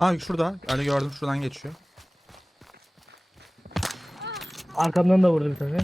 Aa şurada. Ali gördüm şuradan geçiyor. Arkamdan da vurdu bir tane.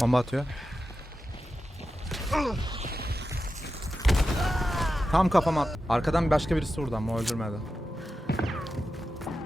Bomba atıyor. Tam kafama. Arkadan başka birisi vurdu ama o öldürmedi.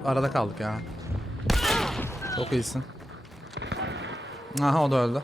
Arada kaldık ya. Çok iyisin. Aha o da öldü.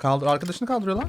Kaldır. Arkadaşını kaldırıyor lan.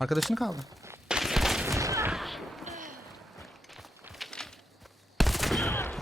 Arkadaşını kaldır.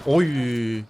Oy.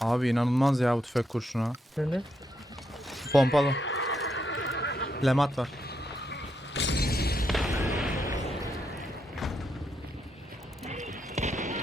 Abi inanılmaz ya bu tüfek kurşunu. Sen de. Pompalı. Lemat var.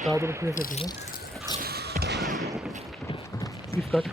Sağa doğru flash atacağım. Üst kat.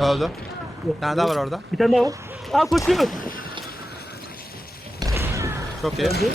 Öldü. Bir tane daha var orada. Bir tane daha var. Aa koşuyor. Çok iyi. Öldü.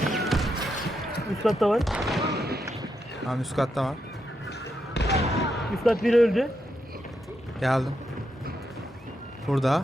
Üst katta var. Tamam üst katta var. Üst kat biri öldü. Geldim. Burada.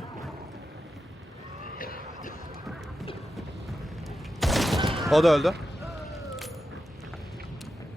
O da öldü.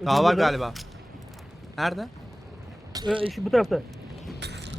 Daha var galiba. Nerede? Ee, şu bu tarafta.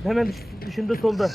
Hemen dış, dışında solda.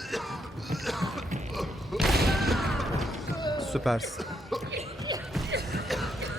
Süpersin.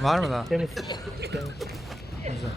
Var mı daha? Temiz. Temiz. Güzel.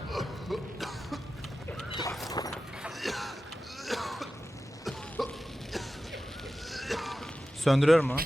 Söndürüyorum mu?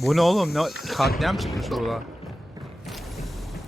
Bu ne oğlum? Ne katliam çıkmış orada.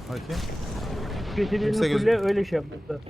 Bakayım. Kötü Kimse öyle şey yapmışlar.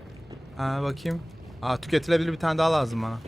Ha bakayım. Aa tüketilebilir bir tane daha lazım bana.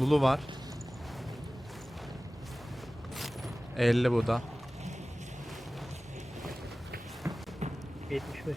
Lulu var. 50 bu da. 75.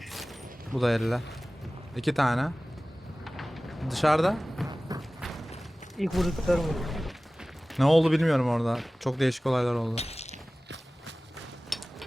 Bu da 50. İki tane. Dışarıda. İlk vurduklarım var. Ne oldu bilmiyorum orada. Çok değişik olaylar oldu.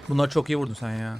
Bunlar çok iyi vurdun sen ya.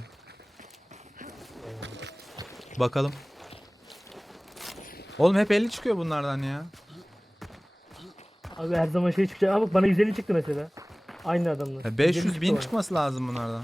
Bakalım. Oğlum hep 50 çıkıyor bunlardan ya. Abi her zaman şey çıkacak. Abi bana 150 çıktı mesela. Aynı adamlar. Ya 150 500 çıktı bin çıkması lazım bunlardan.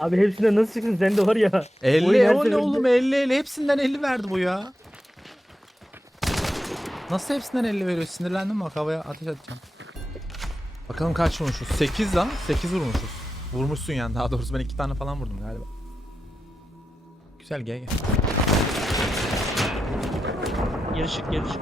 Abi hepsinden nasıl çıksın sende var ya. 50 Oyun her o ne oğlum 50 50 hepsinden 50 verdi bu ya. Nasıl hepsinden 50 veriyor? Sinirlendim bak havaya ateş edeceğim. Bakalım kaç vurmuşuz? 8 lan. 8 vurmuşuz. Vurmuşsun yani daha doğrusu ben 2 tane falan vurdum galiba. Güzel gel gel. Geri çık geri çık.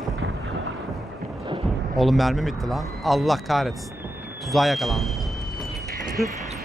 Oğlum mermi bitti lan. Allah kahretsin. Tuzağa yakalandım.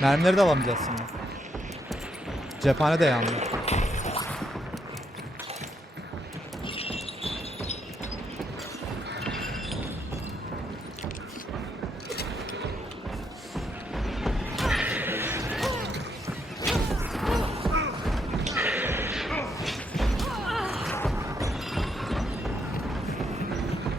Mermileri de alamayacağız şimdi. Cephane de yandı.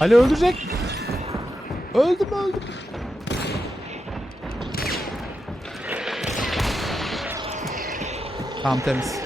Ali öldürecek. Öldüm öldüm. Tamam temiz.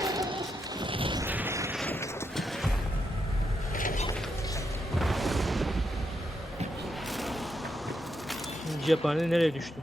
Cephane nereye düştü?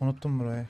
Unuttum burayı.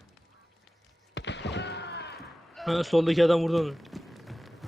Ha, soldaki adam vurdu onu.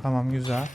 Tamam güzel.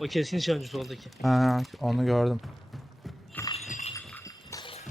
O keskin nişancı soldaki. Ha, onu gördüm.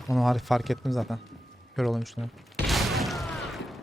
Onu har- fark ettim zaten. Kör olayım.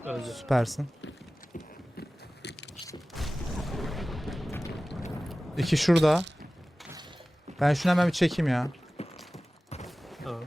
Öldü. Süpersin. İki şurada. Ben şunu hemen bir çekeyim ya. Tamam.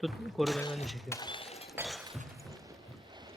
Tut koru ben hani çekiyorum.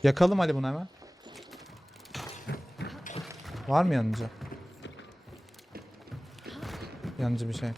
Yakalım Ali bunu hemen. Var mı yanıcı? Yanıcı bir şey.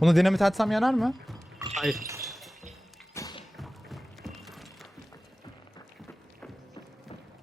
Bunu dinamit atsam yanar mı? Hayır.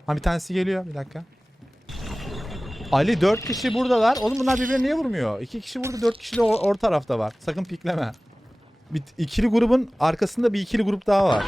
Ha bir tanesi geliyor bir dakika. Ali 4 kişi buradalar. Oğlum bunlar birbirini niye vurmuyor? 2 kişi burada 4 kişi de or tarafta var. Sakın pikleme. Bir ikili grubun arkasında bir ikili grup daha var.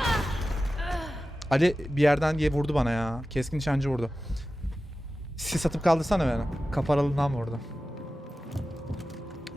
Ali bir yerden diye vurdu bana ya. Keskin nişancı vurdu. Sis atıp kaldırsana beni. Kaparalından vurdu.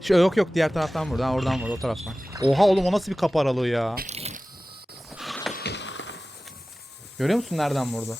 Şu yok yok diğer taraftan vurdu. Ha oradan vurdu o taraftan. Oha oğlum o nasıl bir kapı aralığı ya? Görüyor musun nereden vurdu?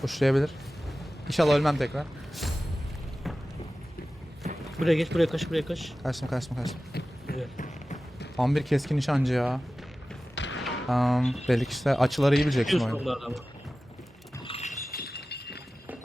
Koşlayabilir. İnşallah ölmem tekrar. Buraya geç buraya kaç buraya kaç. Kaçtım kaçtım kaçtım. Güzel. Tam bir keskin nişancı ya. Tamam. Belki işte açıları iyi bileceksin oyunu.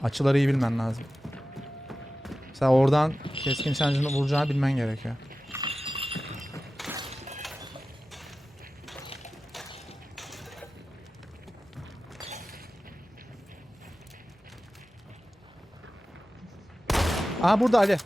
Açıları iyi bilmen lazım. Mesela oradan keskin nişancını vuracağını bilmen gerekiyor. Aa burada Ali.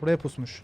Buraya pusmuş.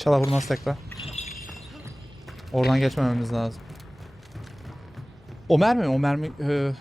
İnşallah vurmaz tekrar. Oradan geçmememiz lazım. O mermi mi? O mermi... e,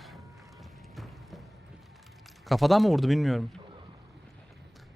Kafadan mı vurdu bilmiyorum.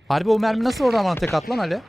Harbi o mermi nasıl oradan bana tek at lan Ali?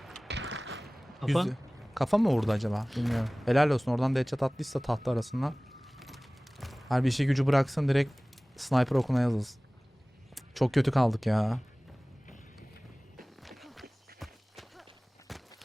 Kafa. Yüzü- Kafa mı vurdu acaba? Bilmiyorum. Helal olsun oradan da headshot attıysa tahta arasından. Harbi işi gücü bıraksın direkt sniper okuna yazılsın. Çok kötü kaldık ya.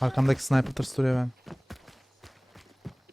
Arkamdaki sniper tırstırıyor ben.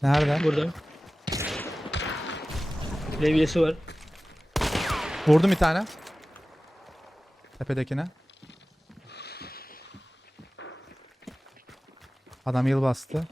Nerede? Burada. Levyesi var. Vurdum bir tane. Tepedekine. Adam yıl bastı.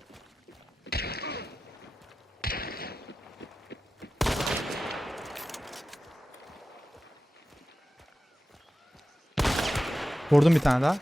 Vurdum bir tane daha.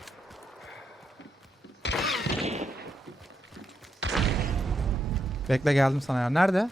Bekle geldim sana ya. Nerede?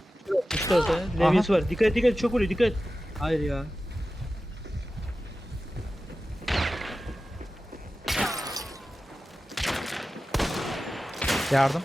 Üst tarafta. Levyesi var. Dikkat dikkat çok vuruyor dikkat. Hayır ya. Yardım.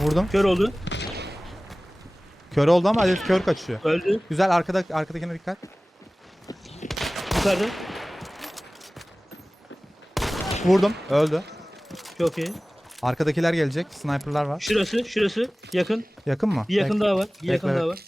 Vurdum. Kör oldu. Kör oldu ama herif kör kaçıyor. Öldü. Güzel arkada arkadakine dikkat. Yukarıda. Vurdum. Öldü. Çok iyi. Arkadakiler gelecek. Sniper'lar var. Şurası şurası. Yakın. Yakın mı? Bir yakın daha var. Bir yakın Bekle, daha var.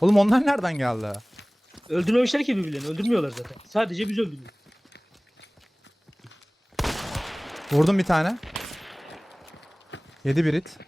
Oğlum onlar nereden geldi? Öldürmemişler ki birbirlerini. Öldürmüyorlar zaten. Sadece biz öldürüyoruz. Vurdum bir tane. Yedi bir hit.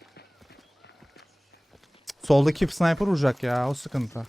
Soldaki sniper vuracak ya. O sıkıntı.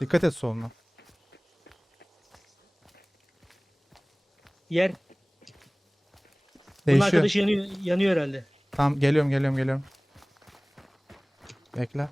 Dikkat et soluna. Yer. Bunun Değişiyor. arkadaşı yanıyor, yanıyor herhalde. Tamam geliyorum geliyorum geliyorum. Bekle.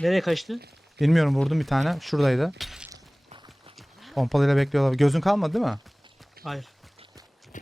Nereye kaçtı? Bilmiyorum vurdum bir tane. Şuradaydı. Pompalıyla bekliyorlar. Gözün kalmadı değil mi? Hayır.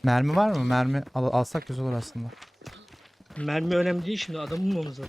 Mermi var mı? Mermi al- alsak güzel olur aslında. Mermi önemli değil şimdi. Adam bulmamız lazım.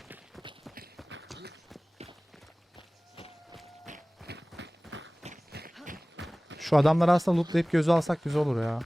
Şu adamları aslında lootlayıp gözü alsak güzel olur ya.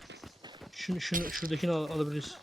Şunu, şunu, şuradakini al, alabiliriz.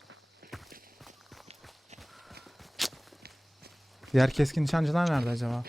Diğer keskin nişancılar nerede acaba?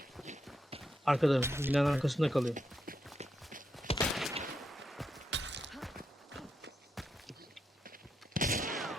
Arkada. Binanın arkasında kalıyor.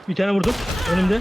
Bir tane vurdum. Önümde.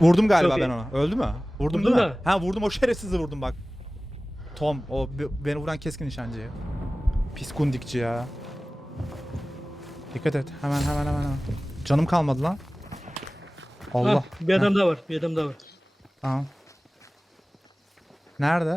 Vurdum galiba Çok ben iyi. ona. Öldü mü? Vurdum değil mi? mu? Ha vurdum o şerefsizi vurdum bak. Tom o be- beni vuran keskin nişancı. Pis kundikçi ya. Dikkat et. Hemen hemen hemen hemen. Canım kalmadı lan. Allah. Ha, bir adam daha var. Bir adam daha var. Tamam. Nerede?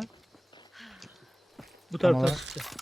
Bu taraftan olarak. sıktı.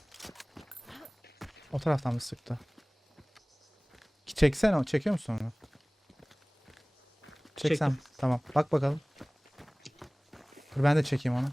O taraftan mı sıktı? Çeksene o. Çekiyor musun onu? Çeksem. Çektim. Tamam. Bak bakalım. Dur ben de çekeyim onu.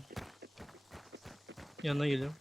Yanına geliyorum.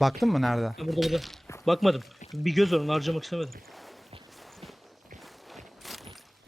Baktın mı nerede? Ha, burada burada. Bakmadım. Bir göz var onu harcamak istemedim.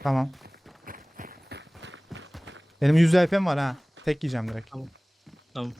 Tamam. Benim 100 HP'm var ha. Tek yiyeceğim direkt. Tamam.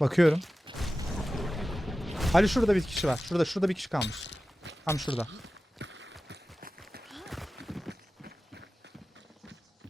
Bakıyorum. Ali şurada bir kişi var. Şurada şurada bir kişi kalmış. Tam şurada.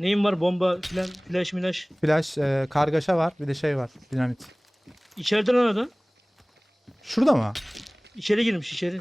Neyim var? Bomba filan flash milaş. Flash, e, kargaşa var. Bir de şey var. Dinamit. İçeriden aradı. Şurada mı? İçeri girmiş içeri.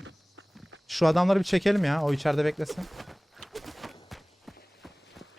Şu adamları bir çekelim ya. O içeride beklesin.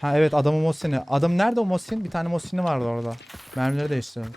Ha evet adamı Mosin'i. Adam nerede o Mosin? Bir tane Mosin'i vardı orada. Mermileri değiştirelim.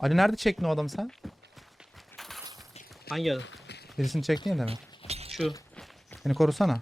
Ali nerede çektin o adamı sen? Hangi adam? Birisini çektin ya demin. Şu. Beni korusana.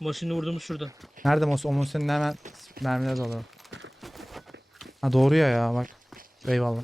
Mosin'i vurduğumuz şurada. Nerede Mosin? O Mosin'in hemen mermileri dolu. Ha doğru ya ya bak. Eyvallah.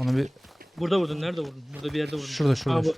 Onu bir Burada vurdun. Nerede vurdun? Burada bir yerde vurdun. şurada şurada. Aa, bu.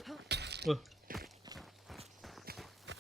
bu.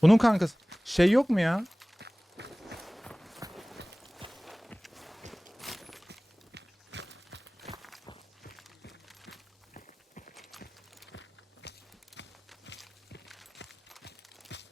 Bunun kankası. Şey yok mu ya?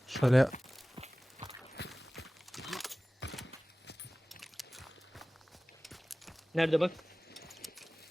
Şöyle Nerede bak?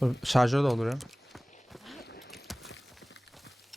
dur, şarjörü dolduruyorum.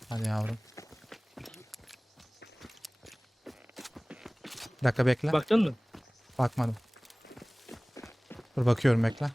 Hadi yavrum. Bir dakika bekle. Baktın mı? Bakmadım. Dur bakıyorum bekle.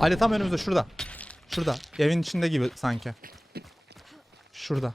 Ali tam önümüzde şurada. Şurada. Evin içinde gibi sanki. Şurada.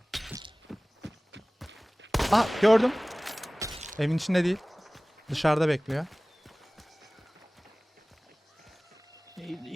Ah gördüm. Evin içinde değil. Dışarıda bekliyor.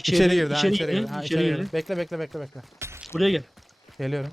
İçeri, İçeri, girdi. ha, içeri içeri girdi. Ha, içeri içeri girdi. Bekle bekle bekle bekle. Buraya gel. Geliyorum.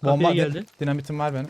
Kapıya Bomba di- geldi. dinamitim var benim.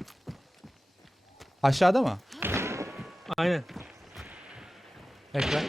Aşağıda mı? Aynen. Bekle.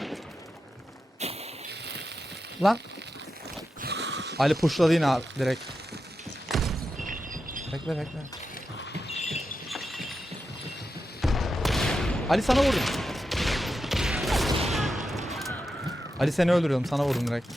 Lan. Ali pushladı yine abi direkt. Bekle bekle. Ali sana vurdum. Ali seni öldürüyorum sana vurdum direkt.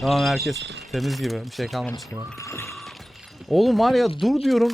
tamam herkes temiz gibi bir şey kalmamış gibi. Oğlum var ya dur diyorum.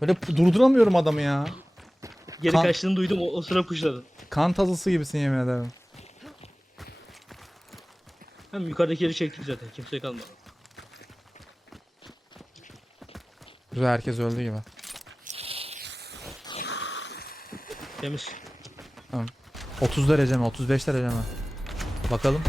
Böyle durduramıyorum adamı ya. Geri Kan- kaçtığını duydum. O, o sıra kuşladı. Kan tazısı gibisin yemin ederim. Hem yukarıdakileri çektik zaten. Kimse kalmadı. Güzel herkes öldü gibi. Temiz. 30 derece mi? 35 derece mi? Bakalım.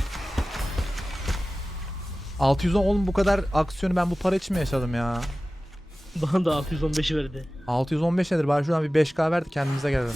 610 oğlum bu kadar aksiyonu ben bu para için mi yaşadım ya? Bana da 615 verdi. 615 nedir? Bari şuradan bir 5k ver de kendimize gelelim.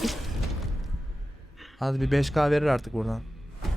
Hadi bir 5k verir artık buradan.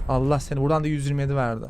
Allah seni buradan da 127 verdi.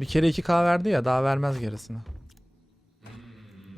Bir kere 2k verdi ya daha vermez gerisini.